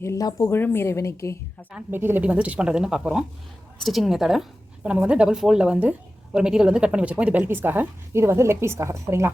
எல்லா புகழும் இறைவனுக்கே. ஹேண்ட் மெட்டீரியல் எப்படி வந்து ஸ்டிச் பண்ணுறதுன்னு பார்க்குறோம் ஸ்டிச்சிங் மெத்தடை இப்போ நம்ம வந்து டபுள் ஃபோல்டில் வந்து ஒரு மெட்டீரியல் வந்து கட் பண்ணி வச்சுருக்கோம். இது பெல் பீஸ்க்காக இது வந்து லெக் பீஸ்க்காக சரிங்களா?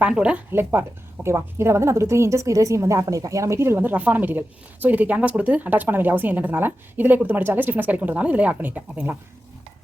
பேண்ட்டோட லெக் பார்ட் ஓகேவா இதில் வந்து நான் ஒரு த்ரீ இன்ச்சஸ்க்கு இதே சீம் வந்து ஆட் பண்ணியிருக்கேன் ஏன்னா மெட்டீரியல் வந்து ரஃபான மெட்டீரியல் ஸோ இதுக்கு கேன்வாஸ் கொடுத்து அட்டாச் பண்ண வேண்டிய அவசியம் இல்லைன்றதுனால இதிலே கொடுத்து மடிச்சாலே ஸ்டிஃப்னஸ் கிடைக்குன்றதுனால இதிலே ஆட் பண்ணியிருக்கேன் ஓகேங்களா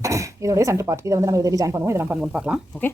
இதோடைய சென்டர் பார்ட் இதை வந்து நம்ம இதில் ஜாயின் பண்ணுவோம். இதெல்லாம் பண்ணுவோம்னு பார்க்கலாம். ஓகே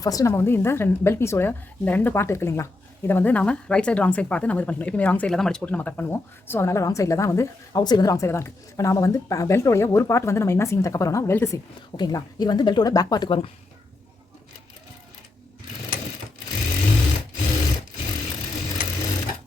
இப்போ ஃபஸ்ட்டு நம்ம வந்து இந்த ரெண்டு பெல் பீஸோட இந்த ரெண்டு பார்ட் இருக்கு இல்லைங்களா? இதை வந்து நம்ம ரைட் சைடு ராங் சைடு பார்த்து நம்ம இது பண்ணணும் எப்பவுமே ராங் சைடில் தான் மடிச்சு போட்டு நம்ம கட் பண்ணுவோம். ஸோ அதனால் ராங் சைடில் தான் வந்து அவுட் சைடு வந்து ராங் சைடில் தான் இருக்குது இப்போ நம்ம வந்து பெல்ட்டோடைய ஒரு பார்ட் வந்து நம்ம என்ன சீன் தக்க போகிறோம்னா வெல்ட் சீம் ஓகேங்களா இது வந்து பெல்ட்டோட பேக் பார்ட்டுக்கு வரும்.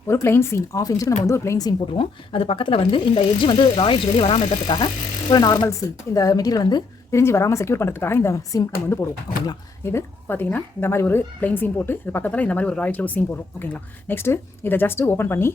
ஒரு பிளைன் சீம் ஆஃப் இன்ச்சுக்கு நம்ம வந்து ஒரு பிளைன் சீம் போட்டுருவோம். அது பக்கத்தில் வந்து இந்த எட்ஜ் வந்து ரா எட்ஜ் வெளியே வராமல் இருக்கிறதுக்காக ஒரு நார்மல் சீம் இந்த மெட்டீரியல் வந்து பிரிஞ்சு வராமல் செக்யூர் பண்ணுறதுக்காக இந்த சீம் நம்ம வந்து போடுவோம். ஓகேங்களா இது பார்த்தீங்கன்னா இந்த மாதிரி ஒரு பிளைன் சீம் போட்டு இது பக்கத்தில் இந்த மாதிரி ஒரு ராயல் ஒரு சீம் போடுறோம். ஓகேங்களா நெக்ஸ்ட்டு இதை ஜஸ்ட் ஓப்பன் பண்ணி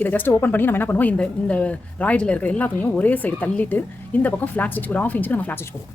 இதை ஜஸ்ட் ஓப்பன் பண்ணி நம்ம என்ன பண்ணுவோம்? இந்த இந்த ராய்டில் இருக்கிற எல்லாத்தையும் ஒரே சைடு தள்ளிட்டு இந்த பக்கம் ஃப்ளாட் ஸ்டிச் ஒரு ஆஃப் இன்ச்சுக்கு நம்ம ஃப்ளாட் ஸ்டிச் போடுவோம்.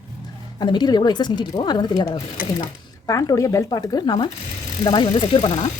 அந்த மெட்டீரியல் எவ்வளோ எக்ஸஸ் நீட்டிட்டு அது வந்து தெரியாத அளவு ஓகேங்களா பேண்ட்டோடைய பெல்ட் பாட்டுக்கு நம்ம இந்த மாதிரி வந்து செக்யூர் பண்ணலாம்.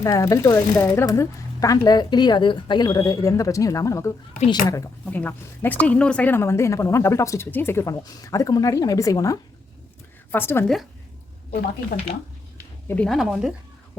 இந்த பெல்ட்டோட இந்த இதில் வந்து பேண்ட்டில் கிளியாது தையல் விடுறது இது எந்த பிரச்சனையும் இல்லாமல் நமக்கு ஃபினிஷிங்காக கிடைக்கும். ஓகேங்களா நெக்ஸ்ட்டு இன்னொரு சைடு நம்ம வந்து என்ன பண்ணுவோம்னா டபுள் டாப் ஸ்டிச் வச்சு செக்யூர் பண்ணுவோம். அதுக்கு முன்னாடி நம்ம எப்படி செய்வோம்னா ஃபஸ்ட்டு வந்து ஒரு மார்க்கிங் பண்ணிக்கலாம். எப்படின்னா நம்ம வந்து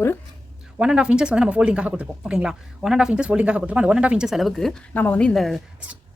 ஒரு ஒன் அண்ட் ஆஃப் இன்ச்சஸ் வந்து நம்ம ஃபோல்டிங்காக கொடுத்துருக்கோம். ஓகேங்களா ஒன் அண்ட் ஆஃப் இன்ச்சஸ் ஃபோல்டிங்காக கொடுத்துருக்கோம். அந்த ஒன் அண்ட் ஆஃப் இன்ச்சஸ் அளவுக்கு நம்ம வந்து இந்த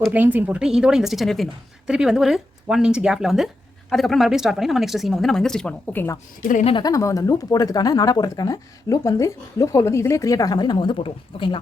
ஒரு பிளைன் சீம் போட்டுட்டு இதோட இந்த ஸ்டிச்சை நிறுத்திடணும். திருப்பி வந்து ஒரு ஒன் இன்ச் கேப்பில் வந்து அதுக்கப்புறம் மறுபடியும் ஸ்டார்ட் பண்ணி நம்ம நெக்ஸ்ட் சீமை வந்து நம்ம வந்து ஸ்டிச் பண்ணுவோம். ஓகேங்களா இதில் என்னன்னாக்கா நம்ம அந்த லூப் போடுறதுக்கான நாடா போடுறதுக்கான லூப் வந்து லூப் ஹோல் வந்து இதிலே கிரியேட் ஆகிற மாதிரி நம்ம வந்து போட்டுவோம் ஓகேங்களா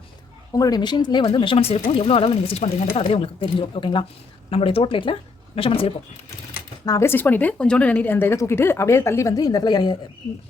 உங்களுடைய மிஷின்ஸ்லேயே வந்து மெஷர்மெண்ட்ஸ் இருக்கும். எவ்வளோ அளவு நீங்கள் ஸ்டிச் பண்ணுறீங்கன்றது அதிலே உங்களுக்கு தெரிஞ்சிடும் ஓகேங்களா நம்மளுடைய த்ரோட் பிளேட்டில் மெஷர்மெண்ட்ஸ் இருக்கும். நான் அப்படியே ஸ்டிச் பண்ணிவிட்டு கொஞ்சோண்டு நீட் அந்த இதை தூக்கிட்டு அப்படியே தள்ளி வந்து இந்த இடத்துல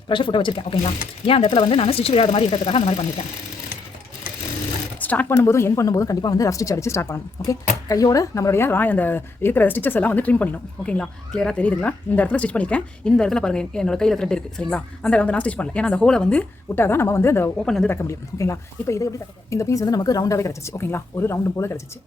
ப்ரெஷர் ஃபுட்டை வச்சிருக்கேன். ஓகேங்களா ஏன் அந்த இடத்துல வந்து நான் ஸ்டிச் விழாத மாதிரி இருக்கிறதுக்காக அந்த மாதிரி பண்ணியிருக்கேன் ஸ்டார்ட் பண்ணும்போதும் என் பண்ணும்போதும் கண்டிப்பாக வந்து ரஸ்டிச் அடிச்சு ஸ்டார்ட் பண்ணணும். ஓகே கையோட நம்மளுடைய ரா அந்த இருக்கிற ஸ்டிச்சஸ் எல்லாம் வந்து ட்ரிம் பண்ணணும் ஓகேங்களா கிளியராக தெரியுதுங்களா? இந்த இடத்துல ஸ்டிச் பண்ணிக்கேன் இந்த இடத்துல பாருங்க என்னோட கையில் த்ரெட் இருக்குது சரிங்களா? அந்த வந்து நான் ஸ்டிச் பண்ணல. ஏன்னா அந்த ஹோலை வந்து விட்டால் தான் நம்ம வந்து அந்த ஓப்பன் வந்து தக்க முடியும். ஓகேங்களா இப்போ இதை எப்படி தக்க இந்த பீஸ் வந்து நமக்கு ரவுண்டாகவே கிடச்சிச்சு ஓகேங்களா ஒரு ரவுண்டு போல கிடச்சிச்சு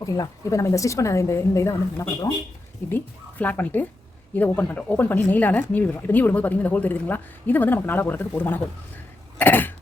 ஓகேங்களா இப்போ நம்ம இந்த ஸ்டிச் பண்ண இந்த இந்த இதை வந்து என்ன பண்ணுறோம் இப்படி ஃப்ளாட் பண்ணிவிட்டு இதை ஓப்பன் பண்ணுறோம் ஓப்பன் பண்ணி நெயிலால் நீவி விடுறோம். இப்போ நீ விடும்போது பார்த்தீங்கன்னா இந்த ஹோல் தெரியுதுங்களா? இது வந்து நமக்கு நாளாக போடுறதுக்கு போதுமான ஹோல்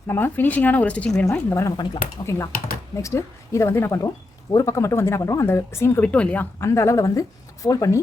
நம்ம ஃபினிஷிங்கான ஒரு ஸ்டிச்சிங் வேணும்னா இந்த மாதிரி நம்ம பண்ணிக்கலாம். ஓகேங்களா நெக்ஸ்ட்டு இதை வந்து என்ன பண்ணுறோம் ஒரு பக்கம் மட்டும் வந்து என்ன பண்ணுறோம் அந்த சீமுக்கு விட்டோம் இல்லையா? அந்த அளவில் வந்து ஃபோல்ட் பண்ணி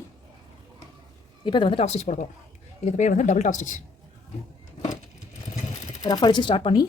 இப்போ இதை வந்து டாப் ஸ்டிச் போட இதுக்கு பேர் வந்து டபுள் டாப் ஸ்டிச் ரஃப் அடித்து ஸ்டார்ட் பண்ணி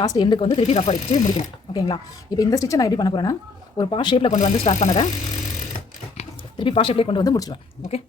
லாஸ்ட் எண்டுக்கு வந்து திருப்பி ரஃப் அடித்து முடிக்கணும். ஓகேங்களா இப்போ இந்த ஸ்டிச்சை நான் எப்படி பண்ண போகிறேன்னா ஒரு பா ஷேப்பில் கொண்டு வந்து ஸ்டார்ட் பண்ணதை திருப்பி பா ஷேப்லேயே கொண்டு வந்து முடிச்சிடுவேன் ஓகே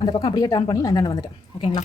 அந்த பக்கம் அப்படியே டர்ன் பண்ணி நான் இந்த வந்துட்டேன். ஓகேங்களா?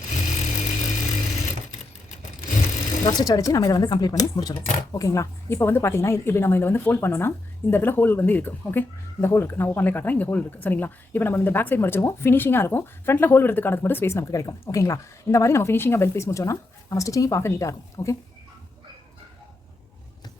ரஃப் ஸ்டிச் அடிச்சு நம்ம இதை வந்து கம்ப்ளீட் பண்ணி முடிச்சிடும் ஓகேங்களா? இப்போ வந்து பார்த்தீங்கன்னா இது- இப்படி நம்ம இதை வந்து ஃபோல்ட் பண்ணோம்னா இந்த இடத்துல ஹோல் வந்து இருக்குது ஓகே இந்த ஹோல் இருக்குது நான் ஓப்பனில் காட்டுறேன் இங்கே ஹோல் இருக்குது சரிங்களா? இப்போ நம்ம இந்த பேக் சைட் முடிச்சிருவோம். ஃபினிஷிங்காக இருக்கும். ஃப்ரண்ட்டில் ஹோல் எடுத்துக்கானது மட்டும் ஸ்பேஸ் நமக்கு கிடைக்கும். ஓகேங்களா? இந்த மாதிரி நம்ம ஃபினிஷிங்காக பெல்ட் பீஸ் முடிச்சோம்னா நம்ம ஸ்டிச்சிங் பார்க்க நீட்டாக இருக்கும். ஓகே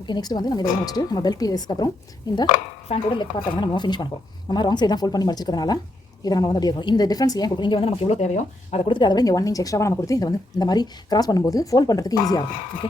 ஓகே நெக்ஸ்ட் வந்து நம்ம இதை வச்சுட்டு நம்ம பெல்ட் பீஸ்க்கு அப்புறம் இந்த ஃபேண்டோட லெக் பார்ட்டை வந்து நம்ம ஃபினிஷ் பண்ணுவோம் நம்ம ராங் சைடு தான் ஃபோல்ட் பண்ணி முடிச்சிருக்கிறதுனால இதை நம்ம வந்து அப்படியே இந்த டிஃப்ரென்ஸ் ஏன் கொடுக்கும் இங்கே வந்து நமக்கு எவ்வளோ தேவையோ அதை கொடுத்துட்டு அதை விட இங்கே ஒன் இன்ச் எக்ஸ்ட்ராவாக நம்ம கொடுத்து இதை வந்து இந்த மாதிரி கிராஸ் பண்ணும்போது ஃபோல்ட் பண்ணுறதுக்கு ஈஸியாக இருக்கும். ஓகே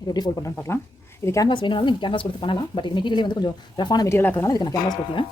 இது எப்படி ஃபோல்ட் பண்ணுறேன்னு பார்க்கலாம். இது கேன்வாஸ் வேணும்னாலும் நீங்கள் கேன்வாஸ் கொடுத்து பண்ணலாம். பட் இது மெட்டீரியல் வந்து கொஞ்சம் ரஃபான மெட்டீரியலாக இருக்கிறதுனால இதுக்கு நான் கேன்வாஸ் கொடுக்கல.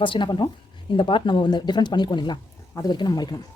ஃபஸ்ட் என்ன பண்ணுறோம் இந்த பார்ட் நம்ம வந்து டிஃப்ரென்ஸ் பண்ணிருக்கோம் இல்லைங்களா? அது வரைக்கும் நம்ம மடிக்கணும்.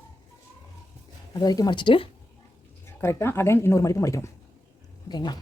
அது வரைக்கும் மடிச்சிட்டு கரெக்டாக அகைன் இன்னொரு மடிப்பு மடிக்கணும். ஓகேங்களா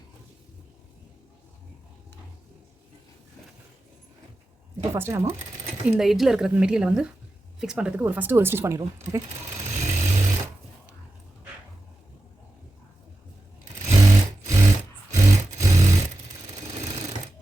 இப்போ ஃபஸ்ட்டு நம்ம இந்த எட்ஜில் இருக்கிற மெட்டீரியலை வந்து ஃபிக்ஸ் பண்ணுறதுக்கு ஒரு ஃபஸ்ட்டு ஒரு ஸ்டிச் பண்ணிடுவோம் ஓகே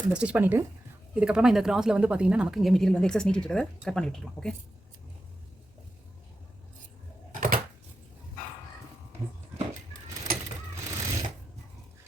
இந்த ஸ்டிச் பண்ணிவிட்டு இதுக்கப்புறமா இந்த கிராஸில் வந்து பார்த்தீங்கன்னா நமக்கு இங்கே மெட்டீரியல் வந்து எக்ஸஸ் நீட்டிட்டு இருக்கிறத கட் பண்ணி விட்டுருலாம் ஓகே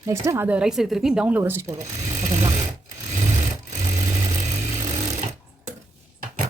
நெக்ஸ்ட்டு அதை ரைட் சைடு திருப்பி டவுனில் ஒரு ஸ்டிச் போடுவோம் ஓகேங்களா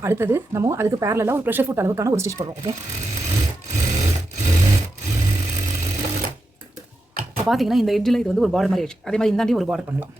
அடுத்தது நம்ம அதுக்கு பேரலாக ஒரு ப்ரெஷர் ஃபுட் அளவுக்கான ஒரு ஸ்டிச் போடுறோம் ஓகே இப்போ பார்த்தீங்கன்னா இந்த எட்ஜில் இது வந்து ஒரு பார்டர் மாதிரி ஆயிடுச்சு. அதே மாதிரி இந்தாண்டி ஒரு பார்டர் பண்ணலாம்.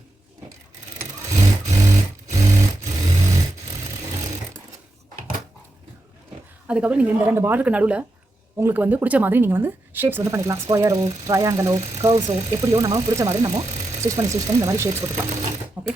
அதுக்கப்புறம் நீங்கள் இந்த ரெண்டு பார்டருக்கு நடுவில் உங்களுக்கு வந்து பிடிச்ச மாதிரி நீங்கள் வந்து ஷேப்ஸ் வந்து பண்ணிக்கலாம். ஸ்கொயரோ ட்ரையாங்கலோ கர்வ்ஸோ எப்படியோ நம்ம பிடிச்ச மாதிரி நம்ம ஸ்டிச் பண்ணி ஸ்டிச் பண்ணி இந்த மாதிரி ஷேப்ஸ் போட்டுக்கலாம் ஓகே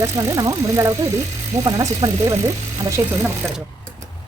ஜஸ்ட் வந்து நம்ம முடிஞ்ச அளவுக்கு இப்படி மூவ் பண்ணனா ஸ்டிச் பண்ணிக்கிட்டே வந்து அந்த ஷேப்ஸ் வந்து நமக்கு கிடைச்சிடும்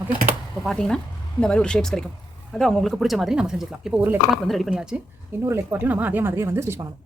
ஓகே இப்போ பார்த்தீங்கன்னா இந்த மாதிரி ஒரு ஷேப்ஸ் கிடைக்கும். அது அவங்களுக்கு பிடிச்ச மாதிரி நம்ம செஞ்சுக்கலாம். இப்போ ஒரு லெக் பார்ட் வந்து ரெடி பண்ணியாச்சு. இன்னொரு லெக் பார்ட்டையும் நம்ம அதே மாதிரியே வந்து ஸ்டிச் பண்ணணும்.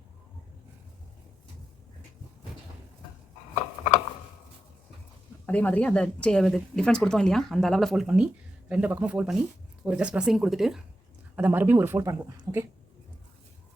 அதே மாதிரி அந்த டிஃப்ரென்ஸ் கொடுத்தோம் இல்லையா? அந்த அளவில் ஃபோல்ட் பண்ணி ரெண்டு பக்கமும் ஃபோல்ட் பண்ணி ஒரு ஜஸ்ட் ப்ரெஸ்ஸிங் கொடுத்துட்டு அதை மறுபடியும் ஒரு ஃபோல்ட் பண்ணுவோம். ஓகே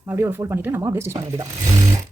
மறுபடியும் ஒரு ஃபோல்ட் பண்ணிவிட்டு நம்ம அப்படியே ஸ்டிச் பண்ண வேண்டியதான்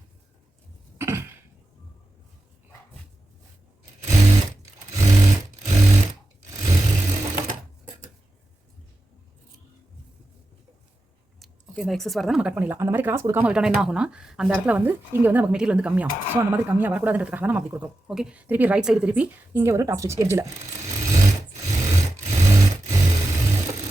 இந்த எக்ஸஸ் வரதை நம்ம கட் பண்ணிடலாம். அந்த மாதிரி கிராஸ் கொடுக்காம விட்டோம்னா என்ன ஆகும்னா அந்த இடத்துல வந்து இங்கே வந்து நமக்கு மெட்டீரியல் வந்து கம்மியாகும். ஸோ அந்த மாதிரி கம்மியாக வரக்கூடாதுன்றதுக்காக தான் நம்ம அப்படி கொடுக்குறோம். ஓகே திருப்பி ரைட் சைடு திருப்பி இங்கே ஒரு டாப் ஸ்டிச் எட்ஜில்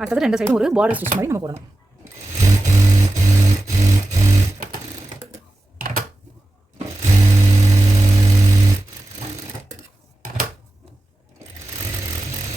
அடுத்தது ரெண்டு சைடும் ஒரு பார்டர் ஸ்டிச் மாதிரி நம்ம போடணும்.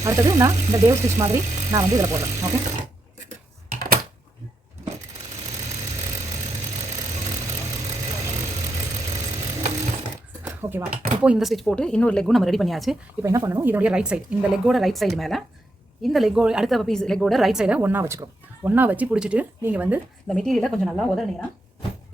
அடுத்தது நான் இந்த டேவ் ஸ்டிச் மாதிரி நான் வந்து இதில் போடுறேன் ஓகே ஓகேவா? இப்போ இந்த ஸ்டிச் போட்டு இன்னொரு லெக்கும் நம்ம ரெடி பண்ணியாச்சு. இப்போ என்ன பண்ணணும்? இதோடைய ரைட் சைடு இந்த லெக்கோட ரைட் சைடு மேலே இந்த லெக்கோ அடுத்த பீஸ் லெக்கோட ரைட் சைடை ஒன்றா வச்சுக்கோ ஒன்றா வச்சு பிடிச்சிட்டு நீங்கள் வந்து இந்த மெட்டீரியலை கொஞ்சம் நல்லா உதறினீங்கன்னா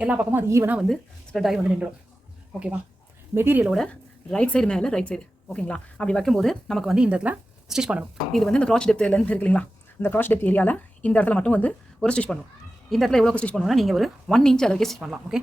எல்லா பக்கமும் அது ஈவனாக வந்து ஸ்ப்ரெட் ஆகி வந்து நின்றுடும். ஓகேவா? மெட்டீரியலோட ரைட் சைடு மேலே ரைட் சைடு ஓகேங்களா? அப்படி வைக்கும்போது நமக்கு வந்து இந்த இடத்துல ஸ்டிச் பண்ணணும். இது வந்து இந்த கிராச் டெப்த் லென்த் இருக்கு இல்லைங்களா? இந்த கிராச் டெப்த் ஏரியாவில் இந்த இடத்துல மட்டும் வந்து ஒரு ஸ்டிச் பண்ணணும். இந்த இடத்துல எவ்வளோ ஸ்டிச் பண்ணணும்னா நீங்கள் ஒரு ஒன் இன்ச் அளவுக்கு ஸ்டிச் பண்ணலாம் ஓகே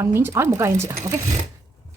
ஒன் இன்ச் ஆர் முக்கால் இன்ச் ஓகே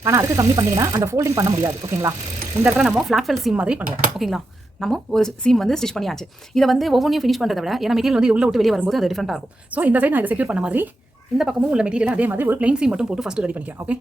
ஆனால் அதுக்கு கம்மி பண்ணிங்கன்னா அந்த ஃபோல்டிங் பண்ண முடியாது ஓகேங்களா இந்த இடத்துல நம்ம ஃப்ளாட் ஃபெல் சீம் மாதிரி பண்ணுவோம் ஓகேங்களா நம்ம ஒரு சீம் வந்து ஸ்டிச் பண்ணியாச்சு. இதை வந்து ஒவ்வொன்றையும் ஃபினிஷ் பண்ணுறத விட ஏன்னா மெட்டீரியல் வந்து உள்ள விட்டு வெளியே வரும்போது அது டிஃப்ரெண்ட்டாக இருக்கும். ஸோ இந்த சைடு நான் இதை செக்யூர் பண்ண மாதிரி இந்த பக்கமும் உள்ள மெட்டீரியல் அதே மாதிரி ஒரு பிளைன் சீம் மட்டும் போட்டு ஃபஸ்ட்டு ரெடி பண்ணிக்கலாம் ஓகே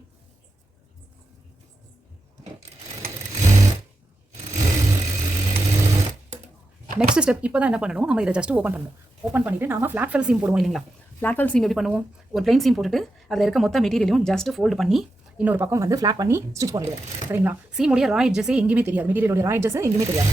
நெக்ஸ்ட் ஸ்டெப் இப்போ தான் என்ன பண்ணணும்? நம்ம இதை ஜஸ்ட் ஓப்பன் பண்ணணும். ஓப்பன் பண்ணிட்டு நாம ஃப்ளாட் ஃபெல் சீம் போடுவோம் இல்லைங்களா? ஃப்ளாட் ஃபெல் சீம் எப்படி பண்ணுவோம்? ஒரு பிளைன் சீம் போட்டுட்டு அதில் இருக்க மொத்த மெட்டீரியலையும் ஜஸ்ட் ஃபோல்டு பண்ணி இன்னொரு பக்கம் வந்து ஃப்ளாட் பண்ணி ஸ்டிச் பண்ணிடுவேன். சரிங்களா? சீமுடைய ரா எட்ஜஸே எங்கேயுமே தெரியாது. மெட்டீரியலுடைய ரா எட்ஜஸ் எங்கேயுமே தெரியாது.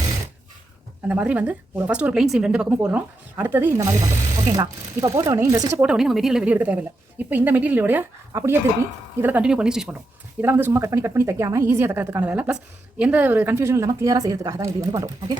அந்த மாதிரி வந்து ஒரு ஃபஸ்ட் ஒரு பிளைன் சீம் ரெண்டு பக்கமும் போடுறோம். அடுத்தது இந்த மாதிரி பண்ணுறோம் ஓகேங்களா? இப்போ போட்ட உடனே இந்த ஸ்டிச் போட்ட உடனே நம்ம மெட்டீரியல் வெளியே எடுக்க தேவையில்லை. இப்போ இந்த மெட்டீரியலோட அப்படியே திருப்பி இதில் கண்டினியூ பண்ணி ஸ்டிச் பண்ணுறோம் இதெல்லாம் வந்து சும்மா கட் பண்ணி கட் பண்ணி தைக்காம ஈஸியாக தைக்கிறதுக்கான வேலை. ப்ளஸ் எந்த ஒரு கன்ஃபியூஷன் இல்லாமல் கிளியராக செய்யறதுக்காக தான் இது வந்து பண்ணுறோம் ஓகே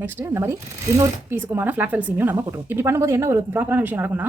நெக்ஸ்ட்டு இந்த மாதிரி இன்னொரு பீஸுக்குமான ஃப்ளாட் ஃபெல் சீமையும் நம்ம போட்டுருவோம். இப்படி பண்ணும்போது என்ன ஒரு ப்ராப்பரான விஷயம் நடக்கும்னா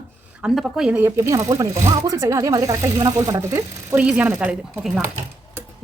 அந்த பக்கம் எந்த எப்படி நம்ம ஃபோல் பண்ணிருக்கோமோ ஆப்போசிட் சைடு அதே மாதிரி கரெக்டாக ஈவனாக ஃபோல் பண்ணுறதுக்கு ஒரு ஈஸியான மெத்தட் இது. ஓகேங்களா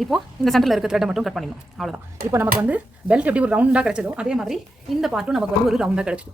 இப்போ இந்த சென்டரில் இருக்க த்ரெட்டை மட்டும் கட் பண்ணிடணும். அவ்வளோதான் இப்போ நமக்கு வந்து பெல்ட் எப்படி ஒரு ரவுண்டாக கிடைச்சதோ அதே மாதிரி இந்த பார்ட்டும் நமக்கு வந்து ஒரு ரவுண்டாக கிடைச்சிது.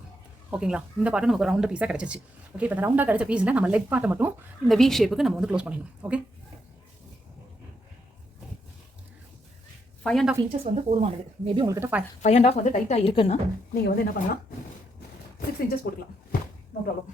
ஓகேங்களா இந்த பார்ட்டும் நமக்கு ஒரு ரவுண்ட் பீஸாக கிடச்சிச்சு ஓகே இப்போ இந்த ரவுண்டாக கிடைச்ச பீஸில் நம்ம லெக் பார்ட்டை மட்டும் இந்த வி ஷேப்புக்கு நம்ம வந்து க்ளோஸ் பண்ணிடணும். Okay five and half inches வந்து போதுமானது. மேபி உங்கள்கிட்ட ஃபைவ் ஃபைவ் அண்ட் ஆஃப் வந்து டைட்டாக இருக்குன்னா நீங்கள் வந்து என்ன பண்ணலாம்? சிக்ஸ் இன்ச்சஸ் போட்டுக்கலாம். நோ ப்ராப்ளம்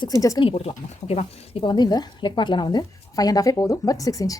சிக்ஸ் இன்ச்சஸ்க்கு நீங்கள் போட்டுக்கலாம். ஓகேவா இப்போ வந்து இந்த லெக் பார்ட்டில் நான் வந்து ஃபைவ் அண்ட் ஆஃபே போதும் but six inch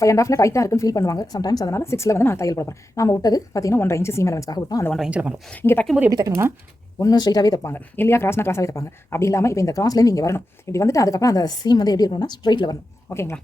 five and ஆஃப்ல டைட்டாக இருக்குன்னு ஃபீல் பண்ணுவாங்க. சம்டைம்ஸ் அதனால் சிக்ஸில் வந்து நான் தையல் போடுறேன் நம்ம விட்டது பார்த்தீங்கன்னா ஒன்றரை இன்ச்சு சீம் எலவன்ஸ்க்காக விட்டோம். அந்த ஒன்றரை இன்ச்சில் பண்ணுறோம் இங்கே தைக்கும்போது எப்படி தைக்கணும்னா ஒன்று ஸ்ட்ரைட்டாகவே தைப்பாங்க. இல்லையா? கிராஸ்னா கிராஸாகவே தைப்பாங்க. அப்படி இல்லாமல் இப்போ இந்த கிராஸ்லேருந்து இங்கே வரணும். இப்படி வந்துட்டு அதுக்கப்புறம் அந்த சீம் வந்து எப்படி இருக்கணும்னா ஸ்ட்ரைட்டில் வரணும். ஓகேங்களா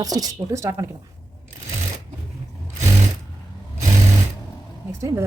ரஃப் ஸ்டிச் போட்டு ஸ்டார்ட் பண்ணிக்கணும். நெக்ஸ்ட் இந்த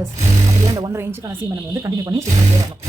அப்படியே அந்த ஒன்றரை இன்ச்சுக்கான சீமை நம்ம வந்து கண்டினியூ பண்ணி ஸ்டிச் பண்ணிட்டே வரணும்.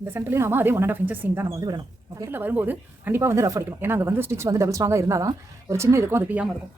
இந்த சென்டர்லேயும் நாம அதே one and half inches seam தான் நம்ம வந்து விடணும். ஓகே வரும்போது கண்டிப்பாக வந்து ரஃப் அடிக்கணும். ஏன்னா அங்கே வந்து ஸ்டிச் வந்து டபுள் ஸ்ட்ராங்காக இருந்தால் தான் ஒரு சின்ன இருக்கும் அது பியாமல் இருக்கும்.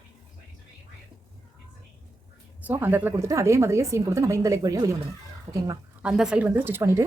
ஸோ அந்த இடத்துல கொடுத்துட்டு அதே மாதிரியே சீம் கொடுத்து நம்ம இந்த லெக் வழியாக வெளியே வந்துடும் ஓகேங்களா அந்த சைடு வந்து ஸ்டிச் பண்ணிவிட்டு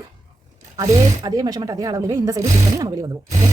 அதே அதே மெஷர்மெண்ட் அதே அளவுலேயே இந்த சைடு ஸ்டிச் பண்ணி நம்ம வெளியே வந்துடுவோம். ஓகே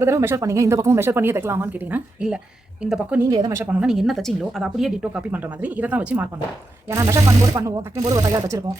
ஒரு தடவை மெஷர் பண்ணீங்க இந்த பக்கம் மெஷர் பண்ணியே தைக்கலாமான்னு கேட்டிங்கன்னா இல்லை. இந்த பக்கம் நீங்கள் எதை மெஷர் பண்ணணும் நீங்கள் என்ன தச்சிங்களோ அதை அப்படியே டிட்டோ காப்பி பண்ணுற மாதிரி இதை தான் வச்சு மார்க் பண்ணுவோம் ஏன்னா மெஷர் பண்ணும்போது பண்ணுவோம் தைக்கும்போது ஒரு தையாக தச்சிருப்போம்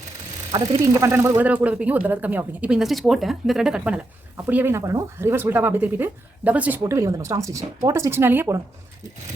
அதை திருப்பி இங்கே பண்ணுற போது ஒரு தடவை கூட வைப்பீங்க ஒரு தடவை கம்மியாக வைப்பீங்க. இப்போ இந்த ஸ்டிச் போட்டு இந்த த்ரெட்டை கட் பண்ணல. அப்படியே என்ன பண்ணணும்? ரிவர்ஸ் உல்ட்டாவா அப்படி திருப்பிட்டு டபுள் ஸ்டிச் போட்டு வெளியே வந்துடும் ஸ்ட்ராங் ஸ்டிச் போட்ட ஸ்டிச் மேலேயே போடணும்.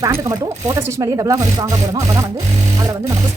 பேண்ட்டுக்கு மட்டும் போட்ட ஸ்டிச் மேலேயே டபுளாக வந்து ஸ்ட்ராங்காக போடணும். அப்போ தான் வந்து அதில் வந்து நமக்கு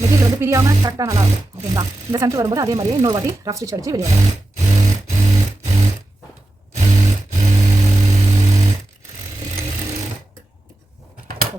மெட்டீரியல் வந்து பிரியாமல் கரெக்டாக நல்லாயிருக்கும் ஓகேங்களா இந்த சென்டர் வரும்போது அதே மாதிரியே இன்னொரு வாட்டி ரஃப் ஸ்டிச் அடிச்சு வெளியே வரும்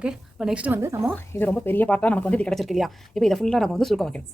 ஓகே இப்போ நெக்ஸ்ட் வந்து நம்ம இது ரொம்ப பெரிய பார்ட்டாக நமக்கு வந்து இது கிடச்சிருக்கு இல்லையா? இப்போ இதை ஃபுல்லாக நம்ம வந்து சுருக்கம் வைக்கணும்.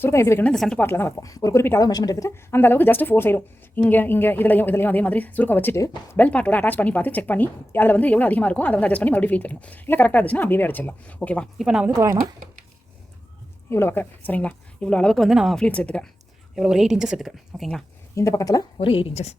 சுருக்கம் எப்படி வைக்கணும் இந்த சென்டர் பார்ட்டில் தான் வைப்போம். ஒரு குறிப்பிட்ட அளவு மெஷர்மெண்ட் எடுத்துட்டு அந்த அளவுக்கு ஜஸ்ட் ஃபோர் சைடும் இங்கே இங்கே இதுலையும் இதுலையும் அதே மாதிரி சுருக்கம் வச்சுட்டு பெல் பார்ட்டோட அட்டாச் பண்ணி பார்த்து செக் பண்ணி அதில் வந்து எவ்வளோ அதிகமாக இருக்கும் அதை வந்து அட்ஜஸ்ட் பண்ணி மறுபடியும் ஃபீட் வைக்கணும் இல்லை கரெக்டாக இருந்துச்சுன்னா அப்படியே அடிச்சிடலாம். ஓகேவா இப்போ நான் வந்து தோராயமாக இவ்வளோ வைக்கிறேன் சரிங்களா? இவ்வளோ அளவுக்கு வந்து நான் ஃப்ளீட்ஸ் எடுத்துக்கிறேன். இவ்வளோ ஒரு எயிட் இன்ச்சஸ் எடுத்துக்கிறேன். ஓகேங்களா இந்த பக்கத்தில் ஒரு எயிட் இன்ச்சஸ்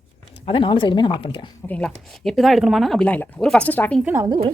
அதை நாலு சைடுமே நான் மார்க் பண்ணிக்கிறேன். ஓகேங்களா எட்டு தான் எடுக்கணுமானா? அப்படிலாம் இல்லை. ஒரு ஃபஸ்ட்டு ஸ்டார்டிங்க்கு நான் வந்து ஒரு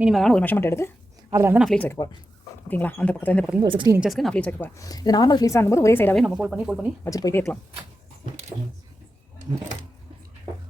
மினிமலான ஒரு மெஷர்மெண்ட் எடுத்து அதில் வந்து நான் ஃப்ளீட்ஸ் வைக்க போகிறேன் ஓகேங்களா அந்த பக்கத்தில் இந்த பக்கத்தில் ஒரு சிக்ஸ்டீன் இன்ச்சஸ்க்கு நான் ஃப்ளீட்ஸ் வைக்க போகிறேன் இது நார்மல் ஃப்ளீட்ஸ் ஆகும்போது ஒரே சைடாகவே நம்ம ஃபோல்ட் பண்ணி ஃபோல்ட் பண்ணி வச்சுட்டு போயிட்டே இருக்கலாம்.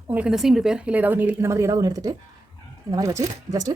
உங்களுக்கு இந்த சீம் ரிப்பேர் இல்லை ஏதாவது நீல் இந்த மாதிரி ஏதாவது ஒன்று எடுத்துகிட்டு இந்த மாதிரி வச்சு ஜஸ்ட்டு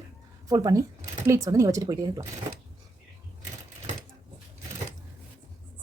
ஃபோல்ட் பண்ணி ப்ளீட்ஸ் வந்து நீங்கள் வச்சுட்டு போயிட்டே இருக்கலாம்.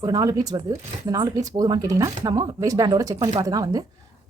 ஒரு நாலு ப்ளீட்ஸ் வருது. இந்த நாலு ப்ளீட்ஸ் போதுமான்னு கேட்டிங்கன்னா நம்ம வேஸ்ட் பேண்டோட செக் பண்ணி பார்த்து தான் வந்து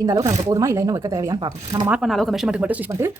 இந்த அளவுக்கு நமக்கு போதுமா இல்லை இன்னும் வைக்க தேவையான்னு பார்க்கும் நம்ம மார்க் பண்ண அளவுக்கு மெஷர்மெண்ட்டுக்கு மட்டும் ஸ்டிச் பண்ணிட்டு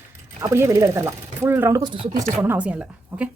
அப்படியே வெளியில் எடுத்துடலாம். ஃபுல் ரவுண்டுக்கு சுற்றி ஸ்டிச் பண்ணணும்னு அவசியம் இல்லை. ஓகே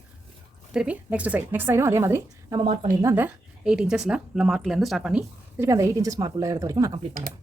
திருப்பி நெக்ஸ்ட் சைடு நெக்ஸ்ட் சைடும் அதே மாதிரி நம்ம மார்க் பண்ணியிருந்தோம் அந்த எயிட் இன்ச்சஸில் உள்ள மார்க்லேருந்து ஸ்டார்ட் பண்ணி திருப்பி அந்த எயிட் இன்ச்சஸ் மார்க் உள்ள இடத்து வரைக்கும் நான் கம்ப்ளீட் பண்ணுறேன்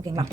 ஓகேங்களா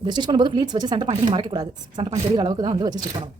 இது ஸ்டிச் பண்ணும்போது ப்ளீட்ஸ் வச்சு சென்டர் பாயிண்ட் மறக்கக்கூடாது. சென்டர் பாயிண்ட் தெரியிற அளவுக்கு தான் வந்து வச்சு ஸ்டிச் பண்ணணும்.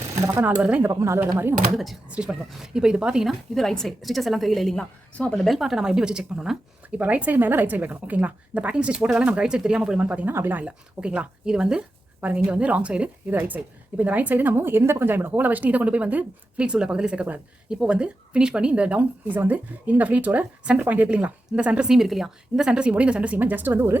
இந்த பக்கம் நாலு வருது இந்த பக்கம் நாலு வர மாதிரி நம்ம வந்து வச்சு ஸ்டிச் பண்ணுவோம். இப்போ இது பார்த்தீங்கன்னா இது ரைட் சைடு ஸ்டிச்சஸ் எல்லாம் தெரியல இல்லைங்களா? ஸோ அப்போ அந்த பெல் பார்ட்டை நம்ம எப்படி வச்சு செக் பண்ணோம்னா இப்போ ரைட் சைடு மேலே ரைட் சைடு வைக்கணும் ஓகேங்களா இந்த பேக்கிங் ஸ்டிச் போட்டதால நமக்கு ரைட் சைடு தெரியாமல் போயிடுமான்னு பார்த்தீங்கன்னா அப்படிலாம் இல்லை ஓகேங்களா இது வந்து பாருங்க இங்கே வந்து ராங் சைடு இது ரைட் சைடு இப்போ இந்த ரைட் சைடு நம்ம எந்த பக்கம் ஜாயின் பண்ணும்? ஹோலை வச்சு இதை கொண்டு போய் வந்து ஃப்ளீட்ஸ் உள்ள பக்கத்தில் சேர்க்கக்கூடாது. இப்போ வந்து ஃபினிஷ் பண்ணி இந்த டவுன் பீஸை வந்து இந்த ஃப்ளீட்ஸோட சென்டர் பாயிண்ட் இருக்குங்களா இல்லைங்களா? இந்த சென்டர் சீம் இருக்கு இல்லையா? இந்த சென்டர் சீமோட இந்த சென்டர் சீமை ஜஸ்ட் வந்து ஒரு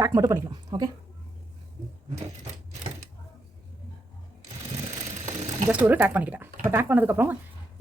டேக் மட்டும் பண்ணிக்கணும் ஓகே ஜஸ்ட் ஒரு டேக் பண்ணிக்கிட்டேன். இப்போ டேக் பண்ணதுக்கப்புறம்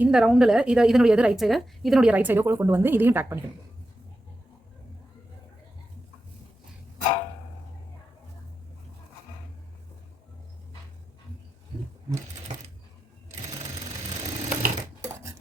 இந்த ரவுண்டில் இதை இதனுடைய எது ரைட் சைடு இதனுடைய ரைட் சைடு கூட கொண்டு வந்து இதையும் டேக் பண்ணிக்கணும்.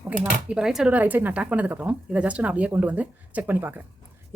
ஓகேங்களா இப்போ ரைட் சைடோட ரைட் சைடு நான் டேக் பண்ணதுக்கப்புறம் இதை ஜஸ்ட் நான் அப்படியே கொண்டு வந்து செக் பண்ணி பார்க்குறேன்.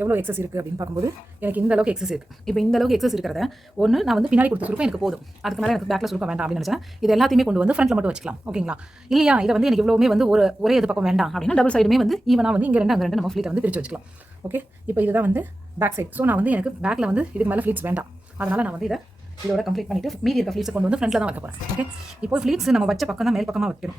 எவ்வளோ எக்ஸஸ் இருக்குது அப்படின்னு பார்க்கும்போது எனக்கு இந்த அளவுக்கு எக்ஸஸ் இருக்குது இப்போ இந்த அளவுக்கு எக்ஸஸ் இருக்கிறத ஒன்று நான் வந்து பின்னாடி கொடுத்து சுருக்கம் எனக்கு போதும். அதுக்கு மேலே எனக்கு பேக்கில் சுருக்கம் வேண்டாம் அப்படின்னு நினச்சேன் இது எல்லாத்தையுமே கொண்டு வந்து ஃப்ரண்ட்டில் மட்டும் வச்சுக்கலாம் ஓகேங்களா இல்லையா? இதை வந்து எனக்கு எவ்வளோமே வந்து ஒரு ஒரே இது பக்கம் வேண்டாம் அப்படின்னா டபுள் சைடுமே வந்து ஈவனாக வந்து இங்கே ரெண்டு அங்கே ரெண்டு நம்ம ஃப்ளீட்டை வந்து பிரித்து வச்சுக்கலாம் ஓகே இப்போ இதுதான் வந்து பேக் சைட் ஸோ நான் வந்து எனக்கு பேக்கில் வந்து இதுக்கு மேலே ஃப்ளீட்ஸ் வேண்டாம். அதனால் நான் வந்து இதை இதோட கம்ப்ளீட் பண்ணிட்டு மீதி இருக்க ஃப்ளீட்ஸை கொண்டு வந்து ஃப்ரண்ட்ல தான் வைக்க போகிறேன் ஓகே இப்போ ஃப்ளீட்ஸ் நம்ம வச்ச பக்கம் தான் மேல் பக்கமாக வைக்கணும்.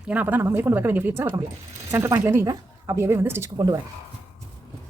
ஏன்னா அப்போ தான் நம்ம மேற்கொண்டு வைக்க வேண்டிய ஃப்ளீட்ஸை வைக்க முடியும். சென்டர் பாயிண்ட்லேருந்து இதை அப்படியே வந்து ஸ்டிச்சுக்கு கொண்டு வரேன்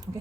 ஓகே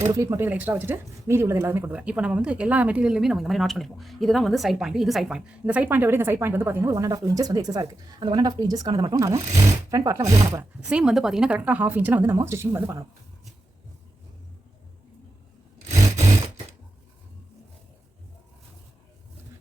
ஒரு ஃப்ளீட் மட்டும் இதில் எக்ஸ்ட்ரா வச்சுட்டு மீதி உள்ளது எல்லாமே கொண்டு வரேன் இப்போ நம்ம வந்து எல்லா மெட்டீரியலுமே நம்ம இந்த மாதிரி நாட் பண்ணிப்போம் இதுதான் வந்து சைட் பாயிண்ட் இது சைட் பாயிண்ட் இந்த சைட் பாயிண்ட் விட இந்த சைட் பாயிண்ட் வந்து பார்த்தீங்கன்னா ஒன் அண்ட் ஆஃப் இன்ச்சஸ் வந்து எக்ஸஸாக இருக்குது அந்த ஒன் அண்ட் ஆஃப் இன்ச்சஸ்க்கானது மட்டும் நான் ஃப்ரண்ட் பார்ட்டில் வந்து பண்ண போகிறேன் சேம் வந்து பார்த்தீங்கன்னா கரெக்டாக ஹாஃப் இன்ச்சில் வந்து நம்ம ஸ்டிச்சிங் வந்து பண்ணணும்.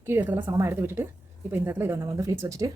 கீழே இருக்கிறதெல்லாம் சமமாக எடுத்து விட்டுட்டு இப்போ இந்த இடத்துல இதை நம்ம வந்து ஃப்ளீட்ஸ் வச்சுட்டு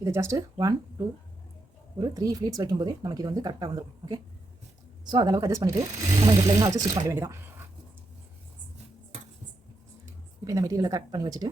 இதை ஜஸ்ட்டு ஒன் டூ ஒரு த்ரீ ஃப்ளீட்ஸ் வைக்கும்போதே நமக்கு இது வந்து கரெக்டாக வந்துடும் ஓகே ஸோ அதளவுக்கு அட்ஜஸ்ட் பண்ணிவிட்டு நம்ம இந்த பிள்ளைங்க வச்சு ஸ்டிச் பண்ண வேண்டியதான் இப்போ இந்த மெட்டீரியலை கட் பண்ணி வச்சுட்டு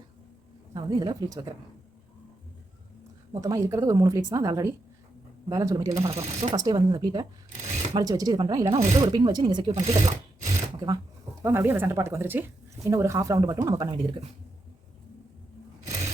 நான் வந்து இதில் ஃப்ளீட்ஸ் வைக்கிறேன். மொத்தமாக இருக்கிறது ஒரு மூணு ஃப்ளீட்ஸ் தான். அது ஆல்ரெடி பேலன்ஸ் ஒரு மெட்டீரியல் தான் பண்ண போகிறோம் ஸோ ஃபஸ்ட்டே வந்து இந்த ப்ளீட்டை மடிச்சு வச்சுட்டு இது பண்ணுறேன் இல்லைனா உங்களுக்கு ஒரு பின் வச்சு நீங்கள் செக்யூர் பண்ணிட்டு கட்டலாம். ஓகேவா இப்போ மறுபடியும் அந்த சென்டர் பாட்டுக்கு வந்துருச்சு. இன்னும் ஒரு ஹாஃப் ரவுண்டு மட்டும் நம்ம பண்ண வேண்டியது இருக்குது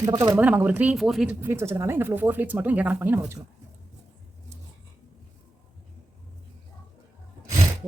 இந்த பக்கம் வரும்போது நம்ம ஒரு த்ரீ ஃபோர் ஃப்ளீட் ஃப்ளீட்ஸ் வச்சதுனால இந்த ஃபோர் ஃப்ளீட்ஸ் மட்டும் இங்கே கனெக்ட் பண்ணி நம்ம வச்சுக்கணும்.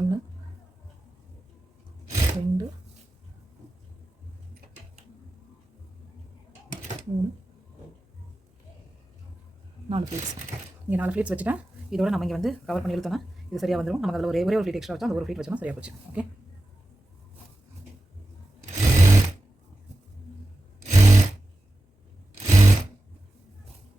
ஒன்று ரெண்டு. மூணு. நாலு ஃப்ளீட்ஸ் இங்கே நாலு ஃப்ளீட்ஸ் வச்சுட்டேன். இதோட நம்ம இங்கே வந்து கவர் பண்ணி எழுத்தோன்னா இது சரியாக வந்துடும் நமக்கு அதில் ஒரே ஒரே ஒரு ஃப்ளீட் எக்ஸ்ட்ரா வச்சா அந்த ஒரு ஃப்ளீட் வச்சோம்னா சரியாக போச்சு. ஓகே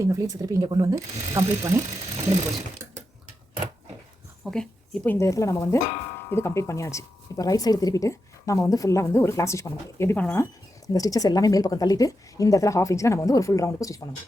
ஓகேவா இந்த ஃப்ளீட்ஸ் திருப்பி இங்கே கொண்டு வந்து கம்ப்ளீட் பண்ணி முடிஞ்சு போச்சு. ஓகே இப்போ இந்த இடத்துல நம்ம வந்து இது கம்ப்ளீட் பண்ணியாச்சு. இப்போ ரைட் சைடு திருப்பிட்டு நம்ம வந்து ஃபுல்லாக வந்து ஒரு கிளாஸ் ஸ்டிச் பண்ணணும். எப்படி பண்ணணும்னா இந்த ஸ்டிச்சஸ் எல்லாமே மேல் பக்கம் தள்ளிட்டு இந்த இடத்துல ஹாஃப் இன்ச்சில் நம்ம வந்து ஒரு ஃபுல் ரவுண்டுக்கு ஸ்டிச் பண்ணணும்.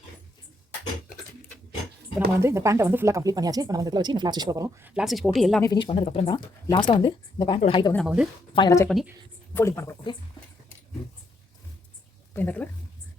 இப்போ நம்ம வந்து இந்த பேண்ட்டை வந்து ஃபுல்லாக கம்ப்ளீட் பண்ணியாச்சு. இப்போ நம்ம இந்த இடத்துல வச்சு இந்த ஃப்ளாட் ஸ்டிச் போகிறோம் ஃப்ளாட் ஸ்டிச் போட்டு எல்லாமே ஃபினிஷ் பண்ணதுக்கப்புறம் தான் லாஸ்ட்டாக வந்து இந்த பேண்ட்டோட ஹைட்டை வந்து நம்ம வந்து ஃபைனலாக செக் பண்ணி ஃபோல்டிங் பண்ணுறோம் ஓகே இப்போ இந்த இடத்துல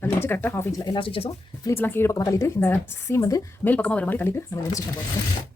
தள்ளி வச்சு கரெக்டாக ஹாஃப் இன்ச்சில் எல்லா ஸ்டிச்சஸும் ஃப்ளீட்ஸ்லாம் கீழே பக்கமாக தள்ளிட்டு இந்த சீம் வந்து மேல் பக்கமாக வர மாதிரி தள்ளிட்டு நம்ம வந்து ஸ்டிச் போகிறோம்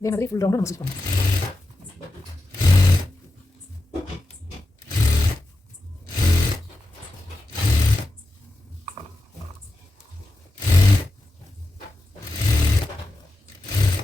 இதே மாதிரி ஃபுல் ரவுண்டு நம்ம ஸ்டிச் பண்ணுவோம்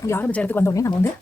இங்கே ஆரம்பிச்ச இடத்துக்கு வந்தோடனே நம்ம வந்து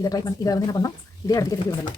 இதை ட்ரை பண்ணி இதை வந்து என்ன பண்ணலாம்? இதே இடத்துக்கு திருப்பி வந்துடலாம்.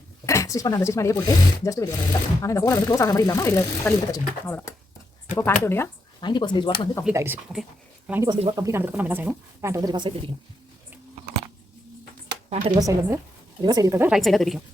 ஸ்டிச் பண்ண அந்த ஸ்டிச் மேலேயே போட்டு ஜஸ்ட் வெளியே வரலாம் ஆனால் இந்த ஹோலை வந்து க்ளோஸ் ஆக மாதிரி இல்லாமல் வெளியில் தள்ளி விட்டு தச்சுக்கணும் அவ்வளோதான் இப்போ பேண்ட்டோடைய நைன்டி பர்சன்டேஜ் ஒர்க் வந்து கம்ப்ளீட் ஆயிடுச்சு. Okay ninety percentage work complete ஆனதுக்கு நம்ம என்ன செய்யணும்? பேண்ட் வந்து ரிவர்ஸ் சைடு திருப்பிக்கணும். பேண்ட் ரிவர்ஸ் சைடு வந்து ரிவர்ஸ் சைடு இருக்கிறத ரைட் சைடாக திருப்பிக்கும்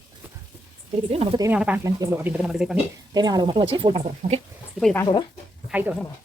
திருப்பிட்டு நமக்கு தேவையான பேண்ட் லென்த் எவ்வளோ அப்படின்றத நம்ம டிசைட் பண்ணி தேவையான அளவு மட்டும் வச்சு ஃபோல்ட் பண்ண போகிறோம் ஓகே இப்போ இது பேண்ட்டோட ஹைட்டை வந்து நம்ம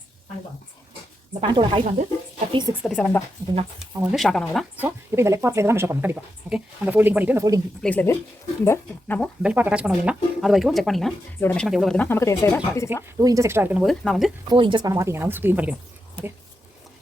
இந்த பேண்ட்டோட ஹைட் வந்து தேர்ட்டி சிக்ஸ் தேர்ட்டி செவன் தான் ஓகேங்களா அவங்க வந்து ஷார்ட் ஆனவங்க தான். ஸோ இப்போ இந்த லெக் பார்ட்லேருந்து தான் மெஷர் பண்ணணும் கண்டிப்பாக ஓகே அந்த ஃபோல்டிங் பண்ணிட்டு அந்த ஃபோல்டிங் பிளேஸ்லேருந்து இந்த நம்ம பெல் பார்ட் அட்டாச் பண்ணோம் இல்லைங்களா? அது வரைக்கும் செக் பண்ணிங்கன்னா இதோட மெஷர்மெண்ட் எவ்வளோ வருதுன்னா நமக்கு தேவை தேர்ட்டி சிக்ஸ்லாம் டூ இன்ச்சஸ் எக்ஸ்ட்ரா இருக்கும்போது நான் வந்து ஃபோர் இன்ச்சஸ் பண்ண மாற்றிங்க நான் வந்து பண்ணிக்கணும். ஓகே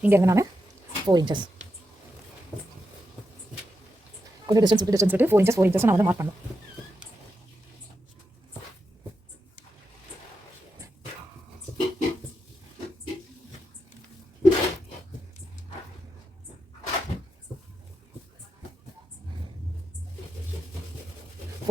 இங்கே இருந்து நான் ஃபோர் இன்ச்சஸ் கொஞ்சம் டிஸ்டன்ஸ் விட்டு டிஸ்டன்ஸ் விட்டு ஃபோர் இன்ச்சஸ் ஃபோர் இன்ச்சஸ் நான் வந்து மார்க் பண்ணணும்.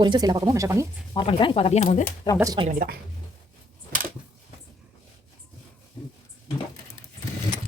ஃபோர் இன்ச்சஸ் எல்லா பக்கமும் மெஷர் பண்ணி மார்க் பண்ணிக்கலாம் இப்போ அதை அப்படியே நம்ம வந்து ரவுண்டாக ஸ்டிச் பண்ணிக்க வேண்டியதான்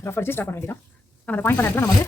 ரஃப் அடிச்சு ஸ்டார்ட் பண்ண வேண்டியதான் நம்ம அந்த பாயிண்ட் பண்ண இடத்துல நம்ம வந்து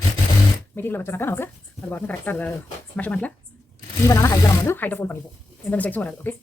மெட்டீரியல் வச்சோம்னாக்கா நமக்கு அது வரணும் கரெக்டாக மெஷர்மெண்ட்டில் ஈவனான ஹைட்டில் நம்ம வந்து ஹைட்டை ஃபோல் பண்ணிப்போம். எந்த மிஸ்டேக்ஸும் வராது ஓகே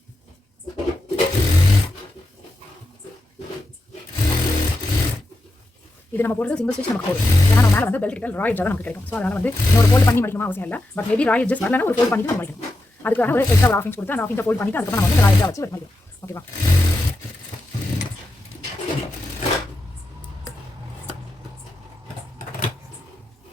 இது நம்ம போடுறது சிங்கிள் ஸ்டிச் நமக்கு போடும் ஏன்னா நம்ம மேலே வந்து பெல்ட் கிட்ட ராய் தான் நமக்கு கிடைக்கும். ஸோ அதனால வந்து இன்னொரு ஃபோல்ட் பண்ணி மடிக்கணும் அவசியம் இல்லை. பட் மேபி ராய் ஜஸ்ட் வரலன்னா ஒரு ஃபோல்ட் பண்ணி நம்ம மடிக்கணும். அதுக்காக ஒரு எக்ஸ்ட்ரா ஒரு ஆஃப் கொடுத்து அந்த ஆஃப் ஃபோல்ட் பண்ணிட்டு அதுக்கப்புறம் நம்ம வந்து ராய் வச்சு வெட் மடிக்கணும் ஓகேவா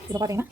இப்போ பார்த்தீங்கன்னா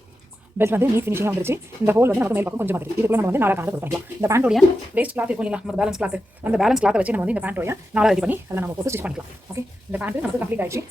பெல்ட் வந்து நீட் ஃபினிஷிங் வந்துருச்சு. இந்த ஹோல் வந்து நமக்கு மேல் பக்கம் கொஞ்சம் மாதிரி இதுக்குள்ள நம்ம வந்து நாலா காலத்தை கொடுக்கலாம் இந்த பேண்டோடைய வேஸ்ட் கிளாத் இருக்கும் இல்லைங்களா? நமக்கு பேலன்ஸ் கிளாத் அந்த பேலன்ஸ் கிளாத்தை வச்சு நம்ம வந்து இந்த பேண்டோடைய நாலா ரெடி பண்ணி அதை நம்ம போட்டு ஸ்டிச் பண்ணிக்கலாம். ஓகே இந்த பேண்ட் நமக்கு கம்ப்ளீட் ஆயிடுச்சு.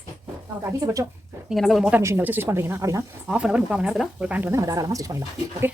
நமக்கு அதிகபட்சம் நீங்கள் நல்ல ஒரு மோட்டார் மிஷினில் வச்சு ஸ்டிச் பண்ணுறீங்கன்னா அப்படின்னா ஆஃப் அன் அவர் முக்கால் மணி நேரத்தில் ஒரு பேண்ட் வந்து நம்ம தாராளமாக ஸ்டிச் பண்ணலாம் ஓகே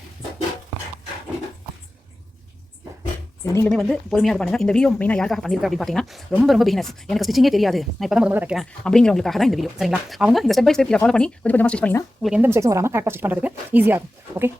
நீங்களுமே வந்து பொறுமையாக பண்ணுங்க. இந்த வீடியோ மெயினாக யாருக்காக பண்ணியிருக்கா அப்படின்னு பார்த்தீங்கன்னா ரொம்ப ரொம்ப பிகினஸ் எனக்கு ஸ்டிச்சிங்கே தெரியாது. நான் இப்போ தான் முதல்ல தைக்கிறேன் அப்படிங்கிறவங்களுக்காக தான் இந்த வீடியோ சரிங்களா? அவங்க இந்த ஸ்டெப் பை ஸ்டெப் இதை ஃபாலோ பண்ணி கொஞ்சம் கொஞ்சமாக ஸ்டிச் பண்ணிங்கன்னா உங்களுக்கு எந்த மிஸ்டேக்ஸும் வராமல் கரெக்டாக ஸ்டிச் பண்ணுறதுக்கு ஈஸியாக இருக்கும். ஓகே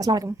அஸ்லாம் வலைக்கம்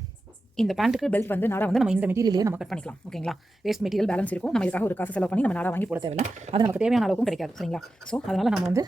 இந்த பேண்ட்டுக்கு பெல்ட் வந்து நாடா வந்து நம்ம இந்த மெட்டீரியலே நம்ம கட் பண்ணிக்கலாம். ஓகேங்களா வேஸ்ட் மெட்டீரியல் பேலன்ஸ் இருக்கும். நம்ம இதுக்காக ஒரு காசு செலவு பண்ணி நம்ம நாடா வாங்கி போட தேவையில்லை. அது நமக்கு தேவையான அளவுக்கும் கிடைக்காது. சரிங்களா? ஸோ அதனால் நம்ம வந்து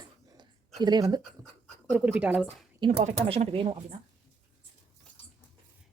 இதிலே வந்து ஒரு குறிப்பிட்ட அளவு இன்னும் பர்ஃபெக்டாக மெஷர்மெண்ட் வேணும் அப்படின்னா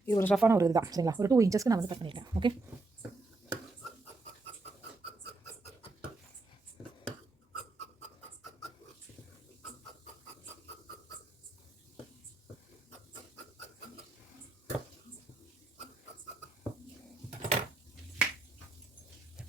இது ஒரு ரஃபான ஒரு இதுதான். சரிங்களா? ஒரு டூ இன்ச்சஸ்க்கு நான் வந்து கட் பண்ணிட்டேன். ஓகே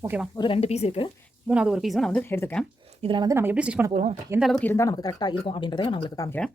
ஓகேவா ஒரு ரெண்டு பீஸ் இருக்குது மூணாவது ஒரு பீஸும் நான் வந்து எடுத்துக்கேன். இதில் வந்து நம்ம எப்படி ஸ்டிச் பண்ண போகிறோம் எந்த அளவுக்கு இருந்தால் நமக்கு கரெக்டாக இருக்கும் அப்படின்றதையும் நான் உங்களுக்கு காமிக்கிறேன்.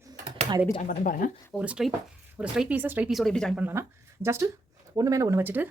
நான் இதை எப்படி ஜாயின் பண்ணுறேன் பாருங்கள் ஒரு ஸ்ட்ரைட் ஒரு ஸ்ட்ரைட் பீஸை ஸ்ட்ரைட் பீஸோட எப்படி ஜாயின் பண்ணலாம்னா ஜஸ்ட் ஒன்று மேலே ஒன்று வச்சுட்டு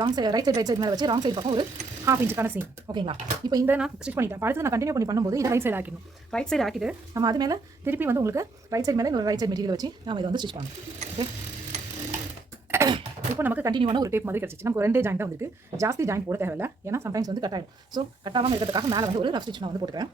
wrong side right side right side மேலே வச்சு ராங் சைடு பக்கம் ஒரு ஹாஃப் இன்ச்சுக்கான சீன் ஓகேங்களா இப்போ இந்த நான் ஸ்டிச் பண்ணிட்டேன். அடுத்து நான் கண்டினியூ பண்ணி பண்ணும்போது இதை ரைட் சைடு ஆக்கிடணும். ரைட் சைடு ஆக்கிட்டு நம்ம அது மேலே திருப்பி வந்து உங்களுக்கு ரைட் சைடு மேலே ஒரு ரைட் சைடு மெட்டீரியல் வச்சு நம்ம இதை வந்து ஸ்டிச் பண்ணணும் ஓகே இப்போ நமக்கு கண்டினியூவான ஒரு டேப் மாதிரி கிடச்சிச்சு. நமக்கு ரெண்டே ஜாயின் தான் வந்துருக்கு. ஜாஸ்தி ஜாயின் போட தேவையில்லை. ஏன்னா சம்டைம்ஸ் வந்து கட் ஆகிடும் ஸோ கட்டாமல் இருக்கிறதுக்காக மேலே வந்து ஒரு ரஃப் ஸ்டிச் நான் வந்து போட்டுக்கிறேன்.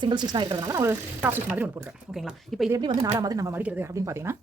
சிங்கிள் ஸ்டிச் தான் இருக்கிறதுனால நான் ஒரு டாப் ஸ்டிச் மாதிரி ஒன்று போட்டுக்கிறேன். ஓகேங்களா இப்போ இது எப்படி வந்து நாலா மாதிரி நம்ம மடிக்கிறது அப்படின்னு பார்த்தீங்கன்னா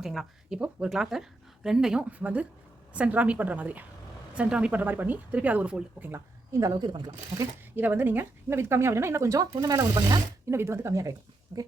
ஓகேங்களா இப்போ ஒரு கிளாத்தை ரெண்டையும் வந்து சென்டராக மீட் பண்ணுற மாதிரி சென்டராக மீட் பண்ணுற மாதிரி பண்ணி திருப்பி அது ஒரு ஃபோல்டு ஓகேங்களா இந்த அளவுக்கு இது பண்ணிக்கலாம் ஓகே இதை வந்து நீங்கள் இன்னும் வித் கம்மியாக அப்படின்னா இன்னும் கொஞ்சம் ஒன்று மேலே ஒன்று பண்ணிங்கன்னா இன்னும் வித் வந்து கம்மியாக கிடைக்கும் ஓகே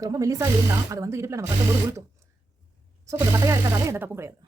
நமக்கு ரொம்ப மெல்லிசாக இருந்தால் அது வந்து இடுப்பில் நம்ம கட்டும்போது உளுத்தும். ஸோ கொஞ்சம் பட்டையாக இருக்கிறதால எந்த தப்பும் கிடையாது.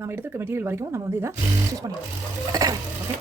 நம்ம எடுத்துருக்க மெட்டீரியல் வரைக்கும் நம்ம வந்து இதை ஸ்டிச் பண்ணிடுவோம் ஓகே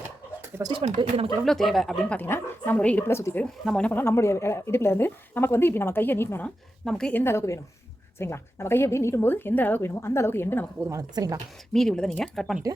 இப்போ ஸ்டிச் பண்ணிட்டு இது நமக்கு எவ்வளோ தேவை அப்படின்னு பார்த்தீங்கன்னா நம்மளுடைய இடுப்பில் சுற்றிட்டு நம்ம என்ன பண்ணலாம்? நம்மளுடைய இடுப்பில் இருந்து நமக்கு வந்து இப்படி நம்ம கையை நீட்டணும்னா நமக்கு எந்த அளவுக்கு வேணும்? சரிங்களா? நம்ம கையை எப்படி நீட்டும் போது எந்த அளவுக்கு வேணுமோ அந்த அளவுக்கு எண்டு நமக்கு போதுமானது. சரிங்களா? மீதி உள்ளதை நீங்கள் கட் பண்ணிவிட்டு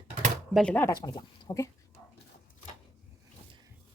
பெல்ட்டில் அட்டாச் பண்ணிக்கலாம். ஓகே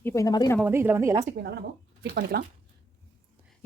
இப்போ இந்த மாதிரி நம்ம வந்து இதில் வந்து எலாஸ்டிக் வேணாலும் நம்ம ஃபிட் பண்ணிக்கலாம்.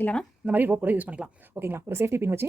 இல்லைனா இந்த மாதிரி ரோப் கூட யூஸ் பண்ணிக்கலாம். ஓகேங்களா ஒரு சேஃப்டி பின் வச்சு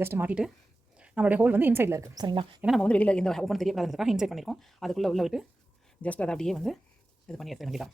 ஜஸ்ட் மாட்டிட்டு நம்மளுடைய ஹோல் வந்து இன்சைடில் இருக்குது சரிங்களா? ஏன்னா நம்ம வந்து வெளியில் எந்த ஓப்பன் தெரியக்கூடாதுக்காக இன்சைட் பண்ணியிருக்கோம் அதுக்குள்ளே உள்ள விட்டு ஜஸ்ட் அதை அப்படியே வந்து இது பண்ணி எடுத்துக்க வேண்டியதான்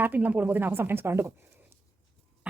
ஹேப்பிங்லாம் போடும்போது நான் சம்டைம்ஸ் கலந்துக்கும்.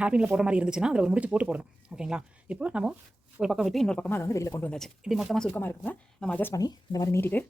ஹேப்பிங்கில் போடுற மாதிரி இருந்துச்சுன்னா அதில் ஒரு முடிச்சு போட்டு போடணும். ஓகேங்களா இப்போ நம்ம ஒரு பக்கம் விட்டு இன்னொரு பக்கமாக அதை வந்து வெளியில் கொண்டு வந்தாச்சு. இப்படி மொத்தமாக சுருக்கமாக இருக்கிறத நம்ம அட்ஜஸ்ட் பண்ணி இந்த மாதிரி நீட்டிட்டு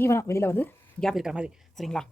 ஈவனாக வெளியில் வந்து கேப் இருக்கிற மாதிரி. சரிங்களா?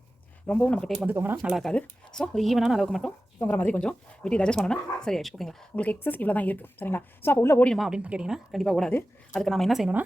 ரொம்பவும் நமக்கு டேக் வந்து தொங்கினா நல்லா இருக்காது. ஸோ ஒரு ஈவனான அளவுக்கு மட்டும் தொங்குற மாதிரி கொஞ்சம் வெட்டி அட்ஜஸ்ட் பண்ணோன்னா சரியாயிடுச்சு. ஓகேங்களா உங்களுக்கு எக்ஸஸ் இவ்வளோ தான் இருக்குது சரிங்களா? ஸோ அப்போ உள்ளே ஓடிடுமா அப்படின்னு கேட்டிங்கன்னா கண்டிப்பாக ஓடாது. அதுக்கு நம்ம என்ன செய்யணும்னா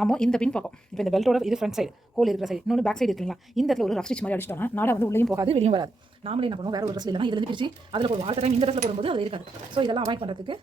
நம்ம இந்த பின் பக்கம். இப்போ இந்த பெல்ட்டோட இது ஃப்ரண்ட் சைடு ஹோல் இருக்கிற சைடு இன்னொன்று பேக் சைடு இருக்குங்களா? இந்த இடத்துல ஒரு ரஃப் ஸ்டிச் மாதிரி அடிச்சிட்டோம்னா நாடா வந்து உள்ளேயும் போகாது வெளியும் வராது. நாமளே என்ன பண்ணுவோம்? வேற ஒரு ட்ரெஸ் இல்லைனா இதில் பிரிச்சு அதில் போடுவோம் அடுத்த டைம் இந்த ட்ரெஸ்ல போடும்போது அது இருக்காது. ஸோ இதெல்லாம் அவாய்ட் பண்ணுறதுக்கு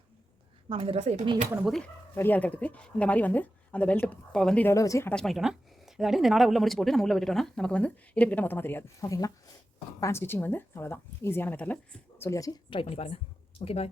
நம்ம இந்த ட்ரெஸ்ஸை எப்பயுமே யூஸ் பண்ணும்போது ரெடியாக இருக்கிறதுக்கு இந்த மாதிரி வந்து அந்த பெல்ட் வந்து இதோட வச்சு அட்டாச் பண்ணிட்டோம்னா அதாவது இந்த நாடா உள்ள முடிச்சு போட்டு நம்ம உள்ள விட்டுட்டோம்னா நமக்கு வந்து இடுப்பு மொத்தமாக தெரியாது. ஓகேங்களா பேண்ட் ஸ்டிச்சிங் வந்து அவ்வளோதான் ஈஸியான மெத்தடில் சொல்லியாச்சு. ட்ரை பண்ணி பாருங்கள் ஓகே பாய்